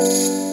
Música